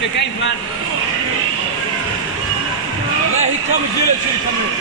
Good game plan. Let him come and guillotine come in.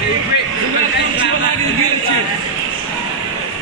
Hey, Rick, good Man, come game to plan, a man. Good game plan. guillotine.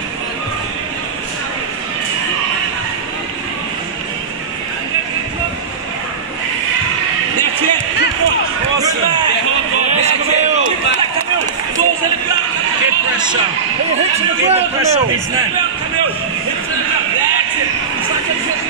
That's it. Good one. Good Yeah, man. on. That's it. Cameel. Good back, Cameel. Balls in the ground. Good pressure. Put your hips in the ground, on Cameel. his neck. Cameel. Hips in the ground. That's it. It's like a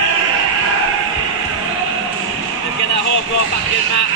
Half guard back in, Matt.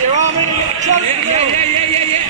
Your arm in and get the Yeah, yeah, yeah, yeah, yeah, yeah.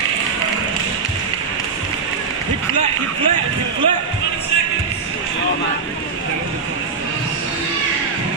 Hip flat, hip flat, hip flat.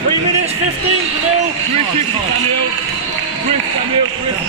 Three minutes 15, Cameel. Griff, Cameel. Griff, Cameel, Griff.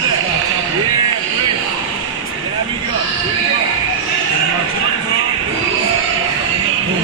Three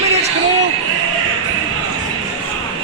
minutes, Cameel.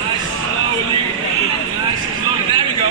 Nice, slowly. Nice, slowly. There we go.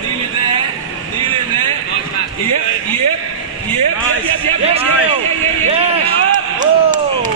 Nearly there. Nearly there. Nice, Matt. Keep Yep, going. yep, yep, Nice. yep, yep, yep, Yes, yep, Yes. yeah. Oh.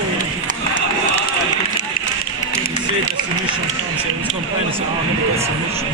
see the submission comes, so he's complaining, so I'm going to get submission.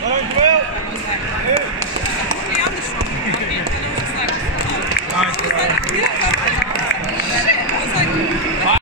Well done, Cameel.